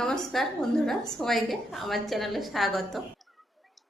নমস্কার বন্ধুরা, সবাইকে আমার চ্যানেলে স্বাগত।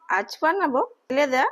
আজ বানাবো ফেলে দেওয়া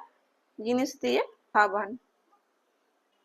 জিনিস দিয়ে ভাবান।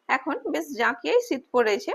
এখন বেশ জাঁকিয়েই শীত পড়েছে।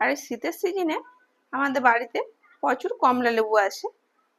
আর এই শীতের সিজনে আমাদের বাড়িতে প্রচুর কমলা লেবু আছে।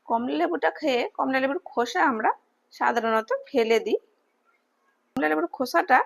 কমলা লেবুটা খেয়ে, কমলা লেবুর খোসা আমরা সাধারণত ফেলে দিই। কমলা লেবুর খোসাটা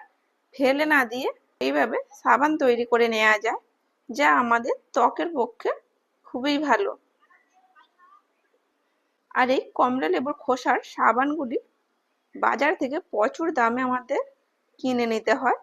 ফেলে না দিয়ে এইভাবে সাবান তৈরি করে নেওয়া যায়, যা আমাদের ত্বকের পক্ষে খুবই ভালো। আর এই কমলা লেবুর খোসার সাবানগুলি বাজার থেকে প্রচুর দামে আমাদের কিনে নিতে হয়।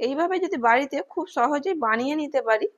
এইভাবে যদি বাড়িতে খুব সহজেই বানিয়ে নিতে পারি,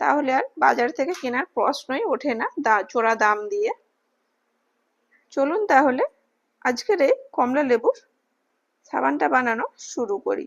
তাহলে আর বাজার থেকে কেনার প্রশ্নই ওঠে না দা, চোরা দাম দিয়ে। চলুন তাহলে আজকের এই কমলা লেবুর সাবানটা বানানো শুরু করি।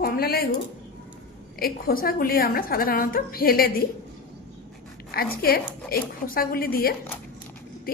কমলা লেবু, এই খোসাগুলি আমরা সাধারণত ফেলে দিই। আজকে এই খোসাগুলি দিয়ে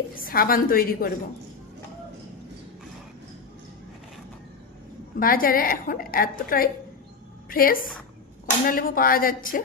একটি সাবান তৈরি করব। বাজারে এখন এতটাই ফ্রেশ কমলা লেবু পাওয়া যাচ্ছে,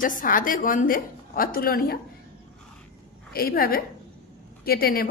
যা স্বাদে গন্ধে অতুলনীয়। এইভাবে কেটে নেব।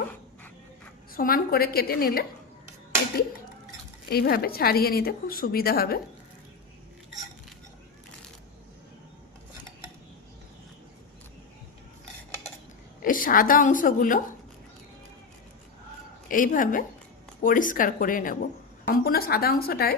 সমান করে কেটে নিলে এটি এইভাবে ছাড়িয়ে নিতে খুব সুবিধা হবে। এই সাদা অংশগুলো এইভাবে পরিষ্কার করে নেব। সম্পূর্ণ সাদা অংশটাই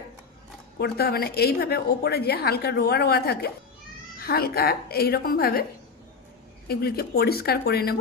করতে হবে না। এইভাবে ওপরে যে হালকা রোয়া রোয়া থাকে, হালকা এইরকমভাবে এগুলিকে পরিষ্কার করে নেব।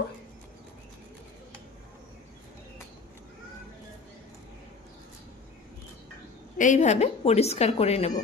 এইভাবে পরিষ্কার করে নেব।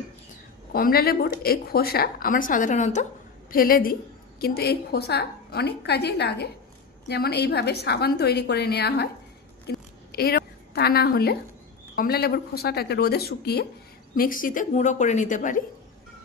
কমলা লেবুর এই খোসা আমরা সাধারণত ফেলে দিই, কিন্তু এই খোসা অনেক কাজেই লাগে। যেমন এইভাবে সাবান তৈরি করে নেওয়া হয় তা না হলে কমলা লেবুর খোসাটাকে রোদে শুকিয়ে মিক্সিতে গুঁড়ো করে নিতে পারি।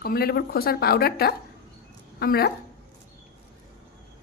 কমলা লেবুর খোসার পাউডারটা আমরা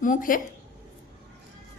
মুখে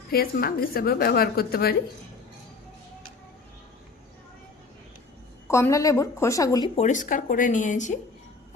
ফেস মাস্ক হিসেবেও ব্যবহার করতে পারি। কমলা লেবুর খোসাগুলি পরিষ্কার করে নিয়েছি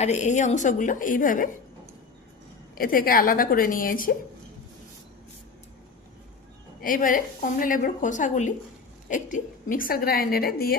আর এই অংশগুলো এইভাবে এ থেকে আলাদা করে নিয়েছি। এইবারে কমলা লেবুর খোসাগুলি একটি মিক্সার গ্রাইন্ডারে দিয়ে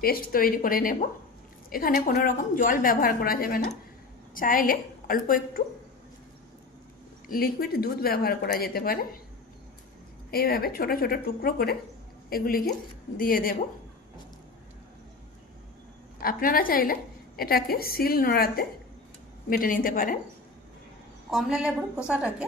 পেস্ট তৈরি করে নেব। এখানে কোনো রকম জল ব্যবহার করা যাবে না। চাইলে অল্প একটু লিকুইড দুধ ব্যবহার করা যেতে পারে। এইভাবে ছোট ছোট টুকরো করে এগুলিকে দিয়ে দেব। আপনারা চাইলে এটাকে শিল নোড়াতে বেটে নিতে পারেন। কমলা লেবুর খোসাটাকে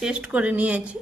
পেস্ট করে নিয়েছি।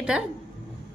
এটা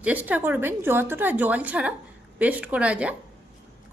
চেষ্টা করবেন যতটা জল ছাড়া পেস্ট করা যায়।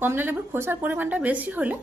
কমলা লেবুর খোসার পরিমাণটা বেশি হলে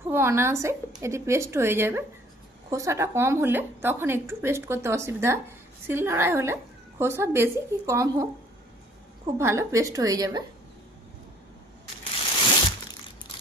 খুব অনায়াসে এটি পেস্ট হয়ে যাবে। খোসাটা কম হলে তখন একটু পেস্ট করতে অসুবিধা হয়। শিলনোড়ায় হলে খোসা বেশি কি কম হোক, খুব ভালো পেস্ট হয়ে যাবে।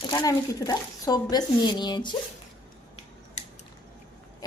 এখানে আমি কিছুটা সোপ বেস নিয়ে নিয়েছি।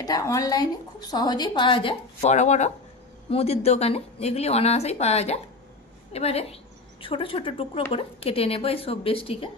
এটা অনলাইনে খুব সহজেই পাওয়া যায়। বড় বড় মুদির দোকানে, এগুলি অনায়াসেই পাওয়া যায়। এবারে ছোট ছোট টুকরো করে কেটে নেব এই সব বেশটিকে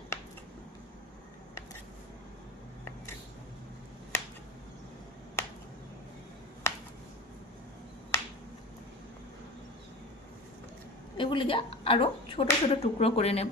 এগুলিকে আরও ছোট ছোট টুকরো করে নেব।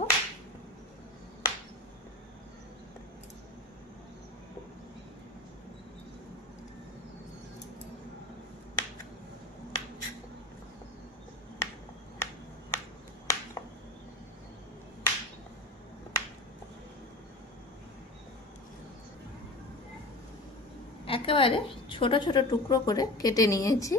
একেবারে ছোট ছোট টুকরো করে কেটে নিয়েছি।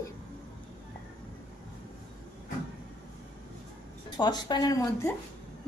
সসপ্যানের মধ্যে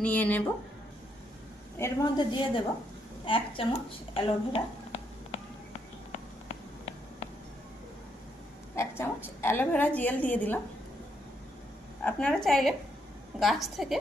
নিয়ে নেব। এর মধ্যে দিয়ে দেব এক চামচ অ্যালোভেরা। এক চামচ অ্যালোভেরা জেল দিয়ে দিলাম। আপনারা চাইলে গাছ থেকে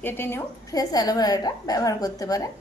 কেটে নিয়েও ফ্রেশ অ্যালোভেরাটা ব্যবহার করতে পারেন।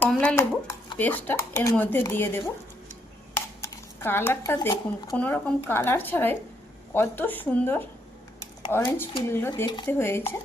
কমলা লেবু পেস্টটা এর মধ্যে দিয়ে দেব। কালারটা দেখুন, কোনো রকম কালার ছাড়াই কত সুন্দর অরেঞ্জ পিলগুলো দেখতে হয়েছে।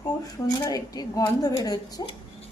খুব সুন্দর একটি গন্ধ বেরোচ্ছে,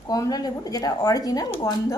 কমলা লেবুর, যেটা অরিজিনাল গন্ধ।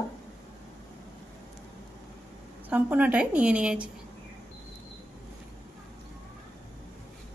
সম্পূর্ণটাই নিয়ে নিয়েছে।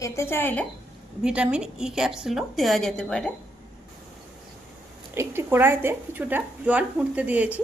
এতে চাইলে ভিটামিন ই ক্যাপসুলও দেওয়া যেতে পারে। একটি কড়াইতে কিছুটা জল ফুটতে দিয়েছি।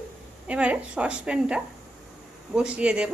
এবারে সসপ্যানটা বসিয়ে দেব।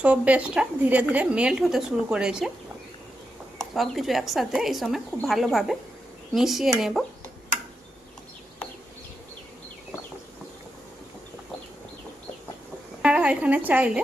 সব বেশটা ধীরে ধীরে মেল্ট হতে শুরু করেছে। সব কিছু একসাথে এই সময় খুব ভালোভাবে মিশিয়ে নেব। আপনারা এখানে চাইলে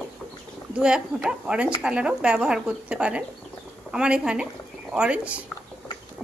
দু এক ফোঁটা অরেঞ্জ কালারও ব্যবহার করতে পারেন। আমার এখানে অরেঞ্জ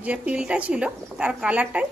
যে পিলটা ছিল, তার কালারটাই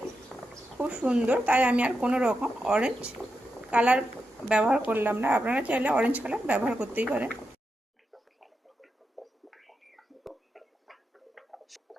খুব সুন্দর, তাই আমি আর কোনো রকম অরেঞ্জ কালার ব্যবহার করলাম না। আপনারা চাইলে অরেঞ্জ কালার ব্যবহার করতেই পারেন।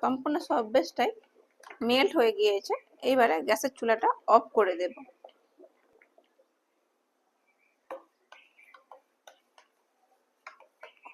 সম্পূর্ণ সব বেশটাই মেল্ট হয়ে গিয়েছে। এইবারে গ্যাসের চুলাটা অফ করে দেব।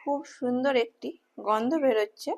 খুব সুন্দর একটি গন্ধ বেরোচ্ছে।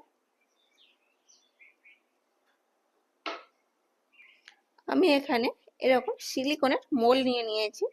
আমি এখানে এরকম সিলিকনের মোল নিয়ে নিয়েছি।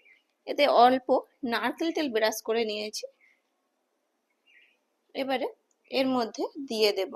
এতে অল্প নারকেল তেল ব্রাশ করে নিয়েছি। এবারে এর মধ্যে দিয়ে দেব।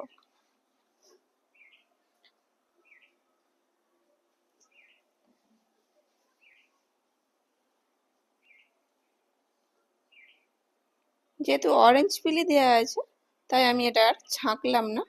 যেহেতু অরেঞ্জ পিলি দেওয়া আছে, তাই আমি এটা আর ছাঁকলাম না।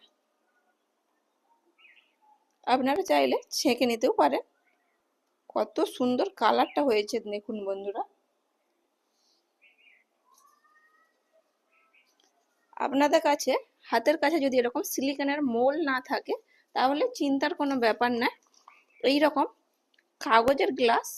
আপনারা চাইলে ছেঁকে নিতেও পারেন। কত সুন্দর কালারটা হয়েছে দেখুন বন্ধুরা। আপনাদের কাছে, হাতের কাছে যদি এরকম সিলিকনের মোল না থাকে, তাহলে চিন্তার কোনো ব্যাপার না এই রকম কাগজের গ্লাস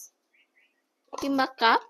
কিংবা কাপ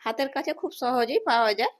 হাতের কাছে খুব সহজেই পাওয়া যায়।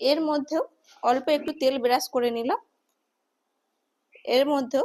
এর মধ্যেও অল্প একটু তেল ব্রাশ করে নিলাম। এর মধ্যেও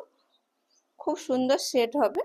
খুব সুন্দর সেট হবে।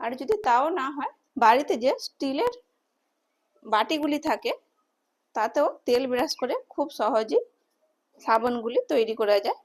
আর যদি তাও না হয়, বাড়িতে যে স্টিলের বাটিগুলি থাকে, তাতেও তেল ব্রাশ করে খুব সহজেই সাবানগুলি তৈরি করা যায়।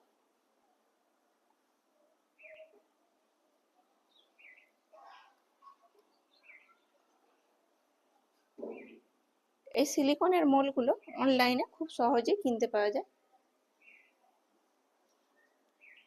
এই সিলিকনের মোলগুলো অনলাইনে খুব সহজেই কিনতে পাওয়া যায়।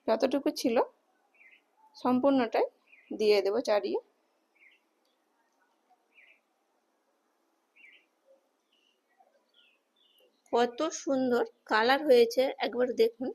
যতটুকু ছিল সম্পূর্ণটাই দিয়ে দেব চারিয়ে। কত সুন্দর কালার হয়েছে, একবার দেখুন।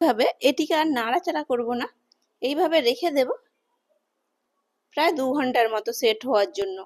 ভাবে এটিকে আর নাড়াচাড়া করব না। এইভাবে রেখে দেব প্রায় দু ঘণ্টার মতো সেট হওয়ার জন্য।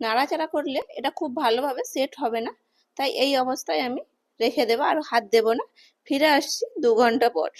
নাড়াচাড়া করলে এটা খুব ভালোভাবে সেট হবে না। তাই এই অবস্থায় আমি রেখে দেবো আর হাত দেব না। ফিরে আসছি দু ঘণ্টা পর।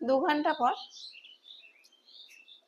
দু ঘণ্টা পর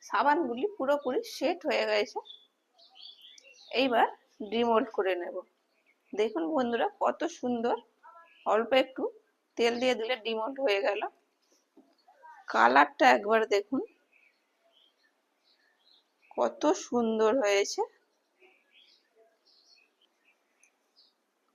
সাবানগুলি পুরোপুরি সেট হয়ে গেছে। এইবার ডিমোল্ড করে নেব। দেখুন বন্ধুরা, কত সুন্দর। অল্প একটু তেল দিয়ে দিলে ডিমোল্ড হয়ে গেল। কালারটা একবার দেখুন। কত সুন্দর হয়েছে।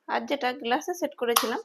আর যেটা গ্লাসে সেট করেছিলাম,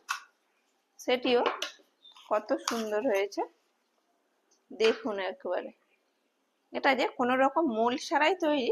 সেটিও কত সুন্দর হয়েছে। দেখুন একবারে। এটা যে কোনো রকম মূল সারাই তৈরি,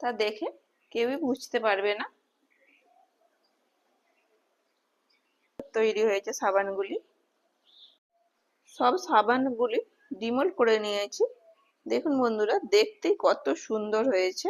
তা দেখে কেউই বুঝতে পারবে না। তৈরি হয়েছে সাবানগুলি। সব সাবানগুলি ডিমোল্ড করে নিয়েছি। দেখুন বন্ধুরা দেখতেই কত সুন্দর হয়েছে।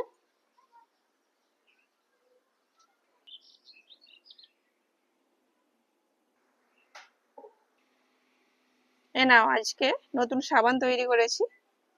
এ নাও, আজকে নতুন সাবান তৈরি করেছি।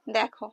দেখো।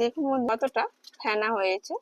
দেখুন কতটা ফেনা হয়েছে।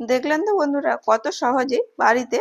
দেখলেন তো বন্ধুরা, কত সহজে বাড়িতে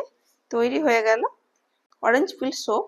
তৈরি হয়ে গেল অরেঞ্জ পিল সোপ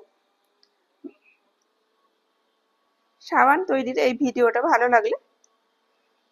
সাবান তৈরির এই ভিডিওটা ভালো লাগলে